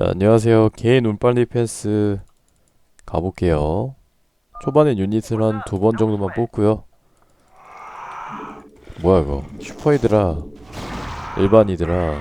자, 안녕하세요. 개인 운빨 디펜스 가볼게요. 초반에 유닛을 한 두 번 정도만 뽑고요. 뭐야 이거? 슈퍼히드라, 일반히드라,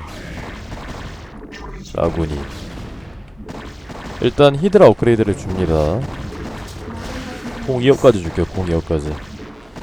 라구니. 일단 히드라 업그레이드를 줍니다. 공 2업까지 줄게요. 공 2업까지.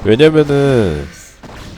왜냐면은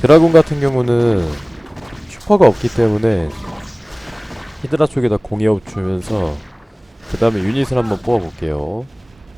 드라군 같은 경우는 슈퍼가 없기 때문에 히드라 쪽에다 공이업 주면서 그 다음에 유닛을 한번 뽑아볼게요.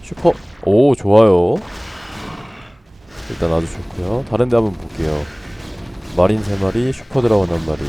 슈퍼. 오 좋아요. 일단 아주 좋고요. 다른 데 한번 볼게요. 마린 3마리 슈퍼 드라곤 1마리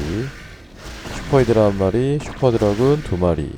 슈퍼 히드라 1마리 슈퍼 드라군 2마리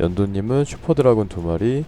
연두님은 슈퍼 드라군 2마리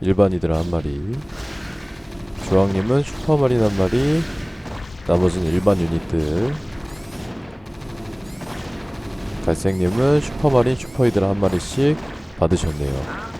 일반 히드라 1마리 주황님은 슈퍼 마린 1마리 나머지는 일반 유닛들 갈색님은 슈퍼마린 슈퍼히드라 한 마리씩 받으셨네요.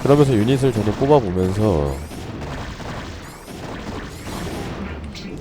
그러면서 유닛을 저는 뽑아보면서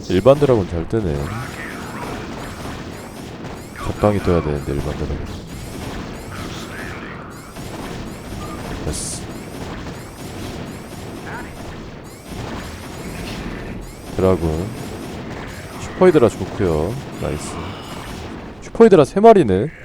일반 드라곤 잘 뜨네. 적당히 떠야 되는데 일반 드라곤. 드라군 슈퍼히드라 좋고요. 나이스. 슈퍼히드라 3마리네.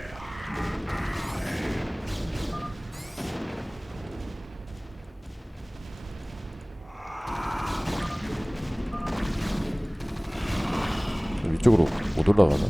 올라가나?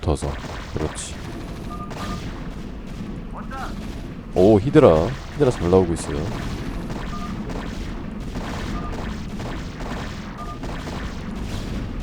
붙어서. 그렇지. 오 히드라. 히드라 잘 나오고 있어요.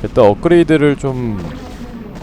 일단 업그레이드를 좀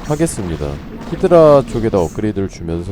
하겠습니다. 히드라 쪽에다 업그레이드를 주면서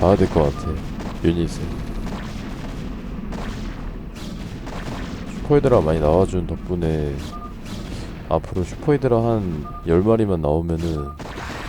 봐야 될 것 같아. 유닛을 슈퍼히드라 많이 나와준 덕분에 앞으로 슈퍼히드라 한 10마리만 나오면은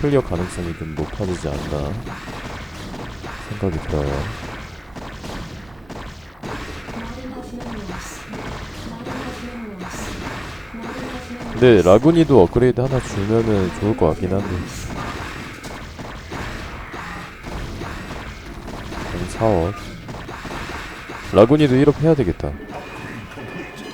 클리어 가능성이 좀 높아지지 않나 생각이 들어요. 근데 라구니도 업그레이드 하나 주면은 좋을 것 같긴 한데. 한 4억 라구니도 1업 해야 되겠다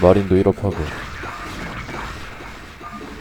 마린도 1업 하고.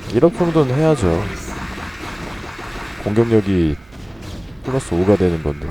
1업 정도는 해야죠. 공격력이 플러스 5가 되는 건데.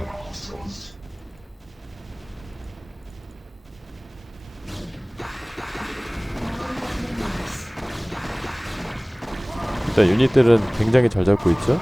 일단 유닛들은 굉장히 잘 잡고 있죠?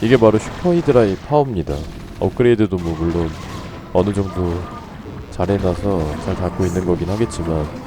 이게 바로 슈퍼히드라의 파워입니다. 업그레이드도 뭐 물론 어느 정도 잘 해놔서 잘 잡고 있는 거긴 하겠지만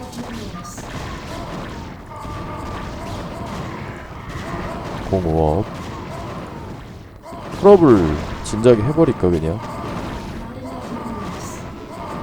공업. 풀업을 진작에 해버릴까 그냥?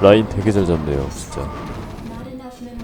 라인 되게 잘 잡네요 진짜.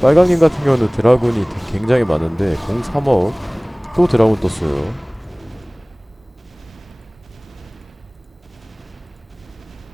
빨강님 같은 경우는 드라군이 되- 굉장히 많은데 03억 또 드라군 떴어요.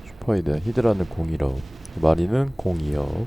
슈퍼히드 히드라는 01억 마리는 02억.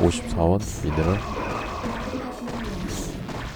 54원 미네랄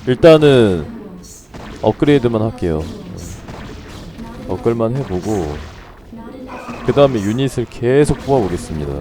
일단은 업그레이드만 할게요 업글만 해보고 그 다음에 유닛을 계속 뽑아보겠습니다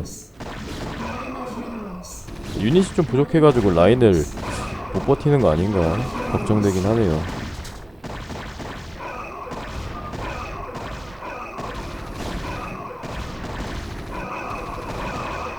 유닛이 좀 부족해가지고 라인을 못 버티는 거 아닌가 걱정되긴 하네요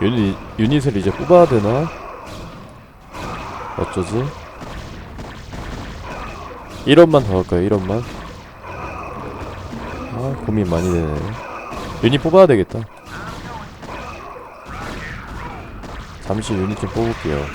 유닛, 유닛을 이제 뽑아야 되나? 어쩌지? 1원만 더 할까요? 1원만? 아 고민 많이 되네. 유닛 뽑아야 되겠다. 잠시 유닛 좀 뽑을게요.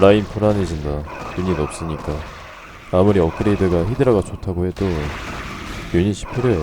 라인 불안해진다. 유닛 없으니까. 아무리 업그레이드가 히드라가 좋다고 해도 유닛이 필요해.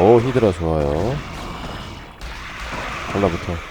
오 히드라 좋아요. 달라붙어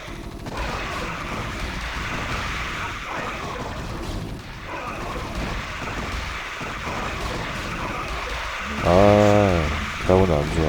아, 드라곤 안 좋아.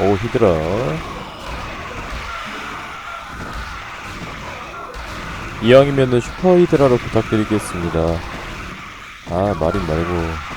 오, 히드라. 이왕이면은 슈퍼 히드라로 부탁드리겠습니다. 아, 마린 말고.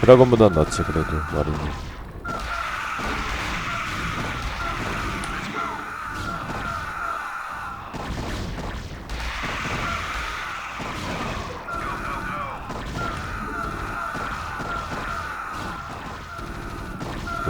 드라곤보단 낫지, 그래도, 마린이.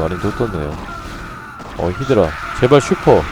마린 또 떴네요. 어 히드라. 제발 슈퍼.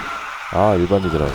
아 일반 히드라고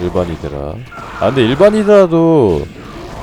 일반 히드라. 아 근데 일반 히드라도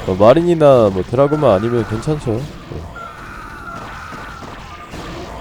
뭐 마린이나 뭐 드라곤만 아니면 괜찮죠. 네.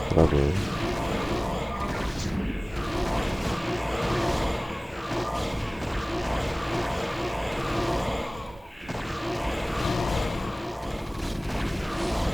드라곤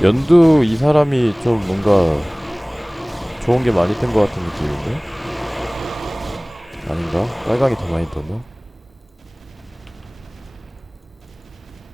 연두 이 사람이 좀 뭔가 좋은 게 많이 뜬 것 같은 느낌인데? 아닌가? 빨강이 더 많이 떴나?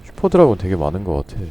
슈퍼 드라곤 되게 많은 것 같아.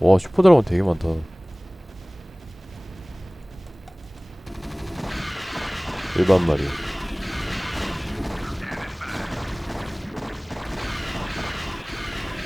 와, 슈퍼 드라곤 되게 많다. 일반 말이.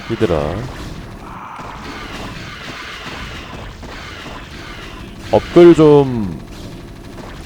히드라. 업글 좀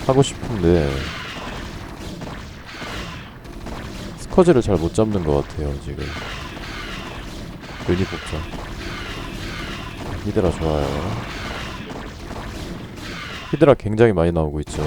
하고 싶은데 스커즈를 잘 못 잡는 것 같아요 지금. 괜히 뽑자 히드라 좋아요. 히드라 굉장히 많이 나오고 있죠.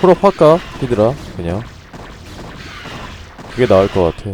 풀업 할까? 히드라 그냥. 그게 나을 것 같아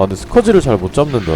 아 근데 스커지를 잘 못 잡는다.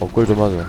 업글 좀 하자. Not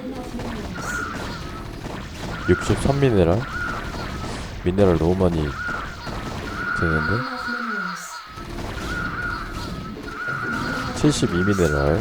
enough minerals. 63 미네랄? 미네랄 너무 많이 드는데 72 미네랄.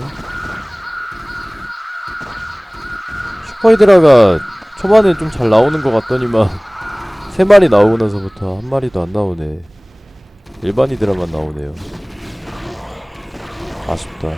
슈퍼히드라가 초반에 좀 잘 나오는 것 같더니만 세 마리 나오고 나서부터 한 마리도 안 나오네. 일반 히드라만 나오네요. 아쉽다.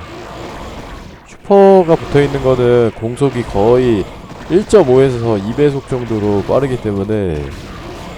슈퍼가 붙어있는 거는 공속이 거의 1.5에서 2배속 정도로 빠르기 때문에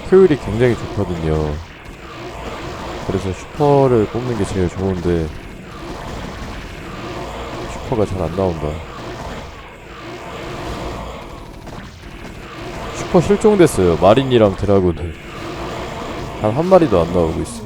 효율이 굉장히 좋거든요. 그래서 슈퍼를 뽑는 게 제일 좋은데 슈퍼가 잘 안 나온다. 슈퍼 실종됐어요. 마린이랑 드라군은 단한 마리도 안 나오고 있어.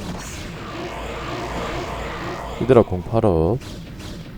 히드라 공 8업.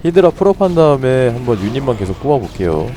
히드라 풀업한 다음에 한번 유닛만 계속 뽑아볼게요.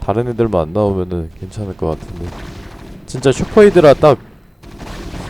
다른 애들만 안 나오면은 괜찮을 것 같은데. 진짜 슈퍼 히드라 딱,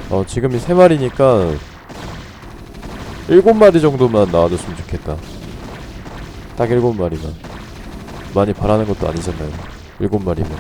어, 지금이 3마리니까 일곱 마리 정도만 나와줬으면 좋겠다. 딱 일곱 마리만. 많이 바라는 것도 아니잖아요. 일곱 마리면.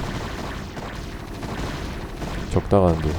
적당한데.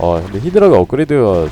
아, 근데 히드라가 업그레이드가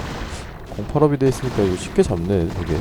08업이 돼 있으니까 이거 쉽게 잡네, 되게.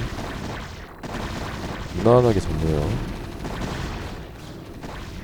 무난하게 잡네요.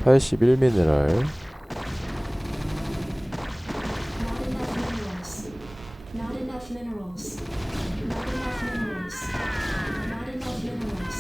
81 미네랄. Enough minerals. Not enough minerals. Not enough minerals.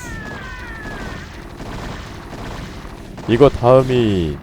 이거 다음이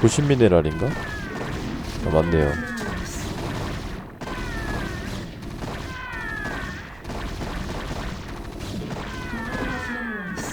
90 미네랄인가? 아, 맞네요. Minerals. Not enough minerals.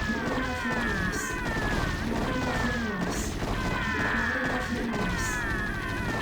Not enough minerals. Not enough minerals. Not enough minerals.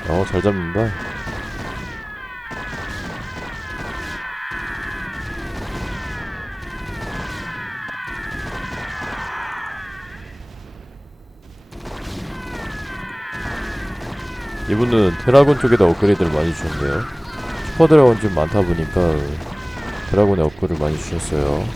어, 잘 잡는다. 이분은 드라곤 쪽에다 업그레이드를 많이 주는데요. 슈퍼 드라곤 좀 많다 보니까 드라곤의 업글을 많이 주셨어요.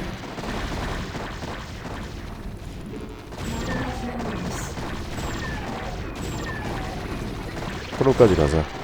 프로까지 가자.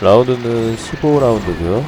라운드는 15라운드고요.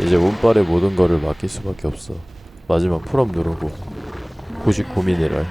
이제 운빨의 모든 거를 맡길 수밖에 없어. 마지막 풀업 누르고 99미네랄.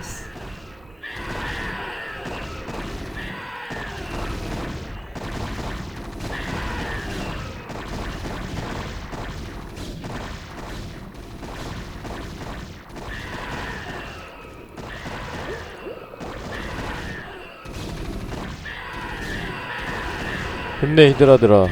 힘내 히드라들아.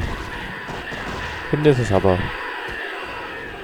힘내서 잡아.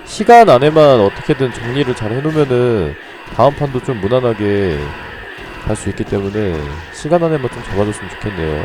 시간 안에만 어떻게든 정리를 잘 해놓으면은 다음 판도 좀 무난하게 갈 수 있기 때문에 시간 안에만 좀 잡아줬으면 좋겠네요.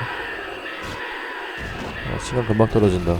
아, 시간 금방 떨어진다.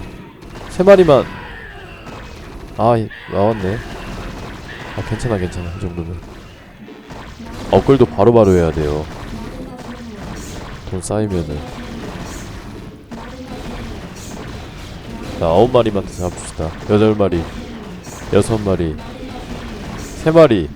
세 마리만. 아 이- 나왔네. 아 괜찮아 괜찮아. 이 정도면. 업글도 바로바로 해야 돼요. 돈 쌓이면은 자, 아홉 마리만 더 잡읍시다. 여덟 마리, 여섯 마리, 세 마리.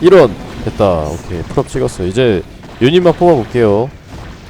이런 됐다. 오케이 풀업 찍었어. 이제 유닛만 뽑아볼게요.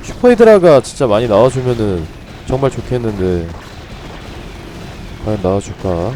슈퍼히드라가 진짜 많이 나와주면은 정말 좋겠는데 과연 나와줄까?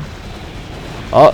아,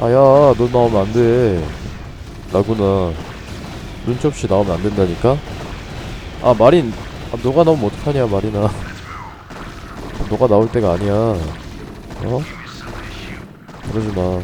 아야, 너 나오면 안 돼. 나구나. 눈치 없이 나오면 안 된다니까. 아 마린 아, 너가 나오면 어떡하냐 마리나. 너가 나올 때가 아니야. 어? 그러지마.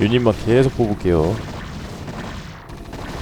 유닛만 계속 뽑을게요.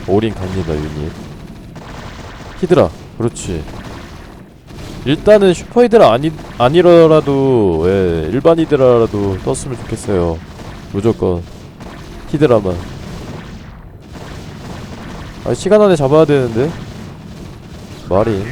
올인 갑니다 유닛. 히드라 그렇지. 일단은 슈퍼 히드라 아니, 아니더라도 예, 일반 히드라라도 떴으면 좋겠어요. 무조건. 히드라만 아 시간 안에 잡아야 되는데. 마린.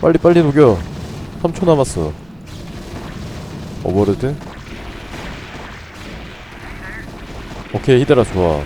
빨리 빨리 녹여. 3초 남았어. 오버레드? 오케이 히드라 좋아.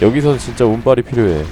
여기선 진짜 운빨이 필요해.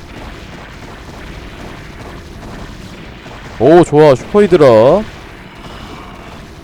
오 좋아. 슈퍼 히드라.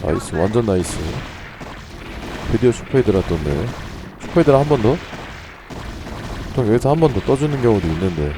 나이스. 완전 나이스. 드디어 슈퍼 히드라 떴네 히드라 한번 더? 보통 여기서 한 번 더 떠주는 경우도 있는데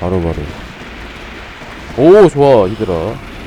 바로 바로 오 좋아 히드라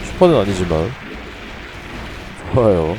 슈퍼는 아니지만 좋아요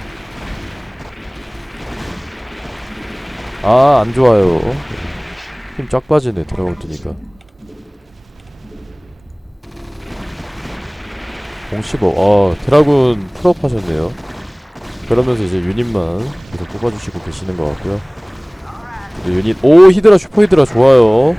아 안좋아요 힘 쫙 빠지네 드라곤 뜨니까 015. 아, 드라군 풀업 하셨네요. 그러면서 이제 유닛만 계속 뽑아주시고 계시는 것 같고요. 유닛, 오, 히드라, 슈퍼 히드라 좋아요.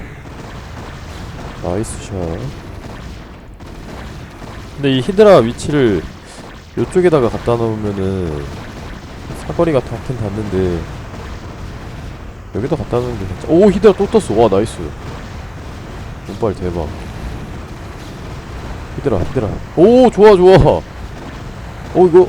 나이스 샷. 근데 이 히드라 위치를 요쪽에다가 갖다 놓으면은 사거리가 닿긴 닿는데 여기다 갖다 놓는 게 진짜 오 히드라 또 떴어 와 나이스 운빨 대박 히드라 히드라 오 좋아 좋아 오 이거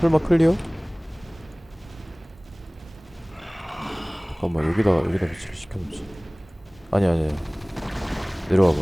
설마 클리어? 잠깐만 여기다가 여기다 위치를 시켜놓지 아니 아니 내려와봐.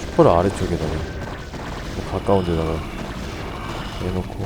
슈퍼를 아래쪽에다가 뭐 가까운 데다가 해놓고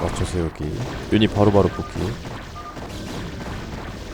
맞춰서 여기. 유닛 바로바로 뽑기.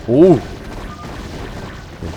오! 야,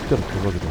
히드라 대박이다.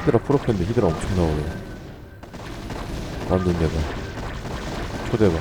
히드라 프로팬데 히드라 엄청 나오네. 완전 대박 초대박.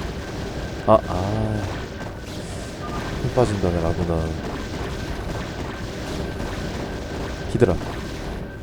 아, 아. 힘 빠진다네, 라구나. 히드라.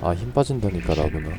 아, 힘 빠진다니까, 라구나.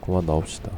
그만 나옵시다.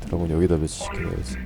드라곤 여기다 배치시켜야지.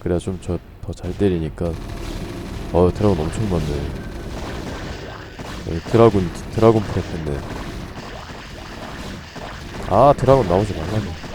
그래야 좀 저 더 잘 때리니까. 어, 드라곤 엄청 많네. 여기 드라곤, 드라곤 프로팬네. 아, 드라곤 나오지 말라네.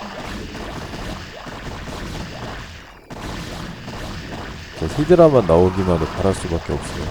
저 히드라만 나오기만을 바랄 수밖에 없어요.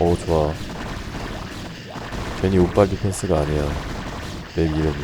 어우 좋아. 괜히 운빨 디펜스가 아니야. 맵 이름이.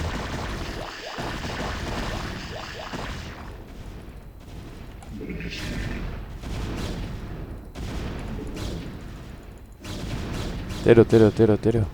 때려 때려 때려 때려.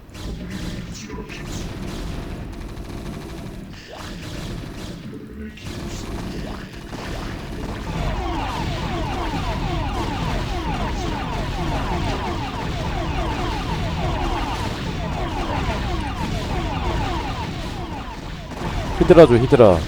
히드라 줘 히드라.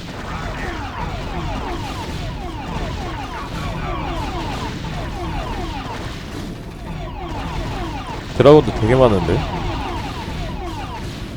드라곤도 되게 많은데?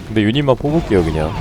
근데 유닛만 뽑을게요 그냥.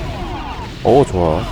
어 좋아.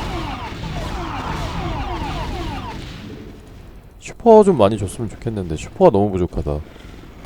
슈퍼 좀 많이 줬으면 좋겠는데 슈퍼가 너무 부족하다.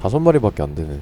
다섯 마리밖에 안 되네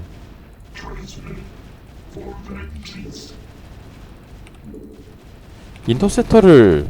인터셉터를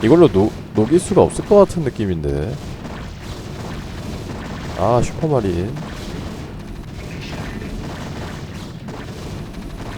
이걸로 녹, 녹일 수가 없을 것 같은 느낌인데 아 슈퍼마린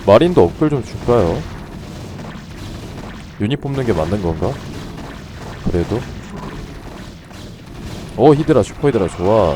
마린도 업글 좀 줄까요? 유닛 뽑는 게 맞는 건가? 그래도 오 히드라 슈퍼 히드라 좋아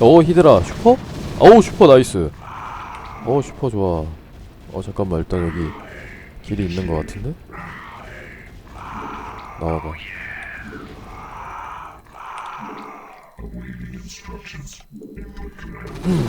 오 히드라 슈퍼? 오 슈퍼 나이스 오 슈퍼 좋아 어 잠깐만 일단 여기 길이 있는 것 같은데? 나와봐 음.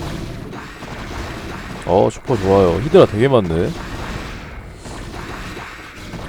어 슈퍼 좋아요 히드라 되게 많네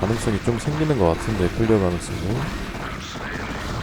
가능성이 좀 생기는 것 같은데 클리어 가능성이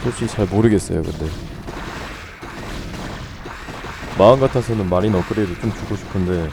솔직히 잘 모르겠어요 근데 마음 같아서는 마린 업그레이드 좀 주고 싶은데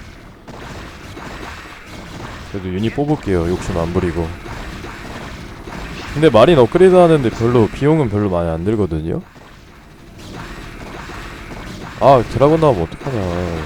그래도 유닛 뽑을게요. 욕심 안 부리고. 근데 마린 업그레이드 하는데 별로 비용은 별로 많이 안 들거든요? 아 드라곤 나오면 어떡하냐.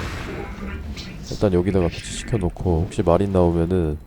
일단 여기다가 배치 시켜 놓고 혹시 마린 나오면은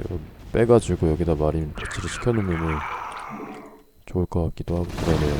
이거 빼가지고 여기다 마린 배치를 시켜 놓으면은 좋을 것 같기도 하고 그러네요.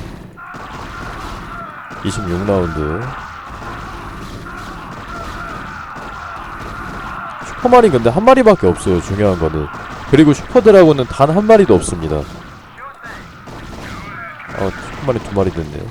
26라운드 슈퍼마린 근데 한 마리밖에 없어요 중요한 거는. 그리고 슈퍼드라곤은 단한 마리도 없습니다. 아 슈퍼마린 두 마리 됐네요.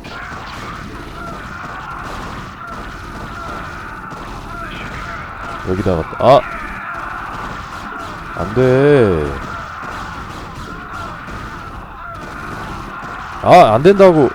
여기다가 아! 안돼. 아 안된다고.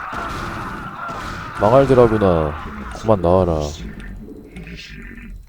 망할드라구나. 그만 나와라.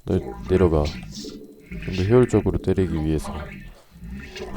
너 내려가 좀 더 효율적으로 때리기 위해서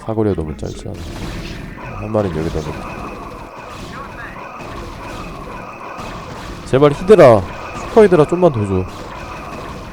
사거리가 너무 짧지 않아 한 마리는 여기다 놓고 제발 히드라 슈퍼 히드라 좀만 더 줘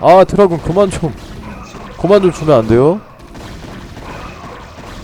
아 드라군 그만 좀 그만 좀 주면 안 돼요?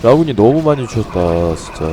라군이 너무 많이 주셨다 진짜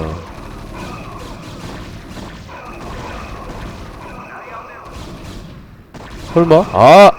설마? 아!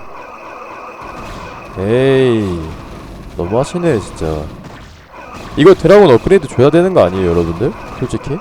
에이 너무 하시네 진짜 이거 드라곤 업그레이드 줘야 되는 거 아니에요 여러분들? 솔직히?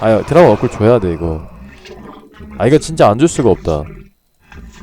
아야 드라곤 업글 줘야 돼 이거 아 이거 진짜 안 줄 수가 없다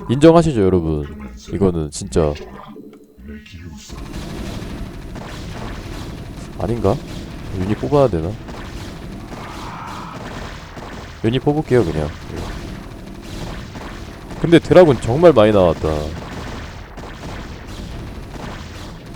인정하시죠 여러분 이거는 진짜 아닌가? 유닛 뽑아야 되나? 유닛 뽑을게요 그냥 근데 드라군 정말 많이 나왔다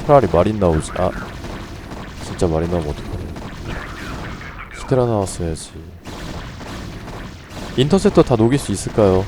차라리 마린 나오지. 아 진짜 마린 나오면 어떡하냐. 히드라 나왔어야지. 인터셉터 다 녹일 수 있을까요?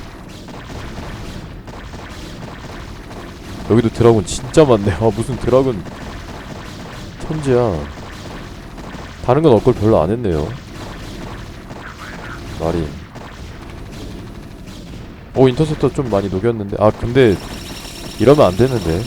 여기도 드라군 진짜 많네. 아 무슨 드라군 천지야. 다른 건 업글 별로 안 했네요. 마린. 오 인터셉터 좀 많이 녹였는데. 아 근데 이러면 안 되는데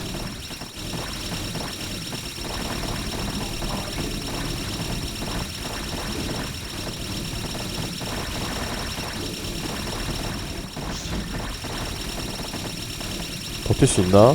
버틸 수 있나?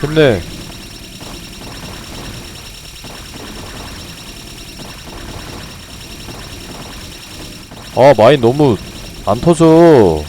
힘내 아 마인 너무 안 터져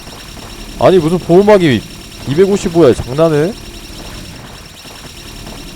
아니 무슨 보호막이 255야 장난해?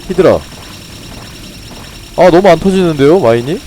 히드라 아 너무 안 터지는데요 마인이?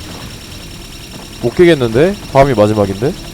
못 깨겠는데? 밤이 마지막인데?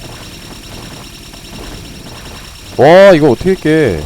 와 이거 어떻게 깨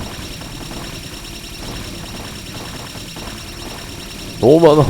너무 많아.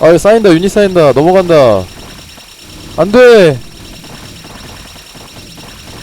아 쌓인다 유닛 쌓인다. 넘어간다. 안돼!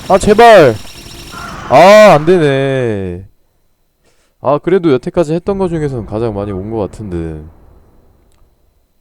아 제발! 아 안되네. 아 그래도 여태까지 했던 거 중에서는 가장 많이 온 것 같은데.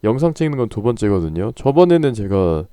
영상 찍는 건 두 번째거든요. 저번에는 제가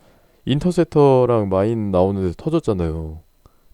인터셉터랑 마인 나오는 데서 터졌잖아요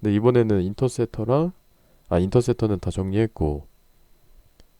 근데 이번에는 인터셉터랑 아 인터셉터는 다 정리했고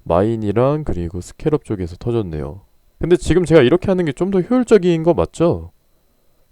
마인이랑 그리고 스캐럽 쪽에서 터졌네요 근데 지금 제가 이렇게 하는 게 좀 더 효율적인 거 맞죠?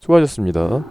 수고하셨습니다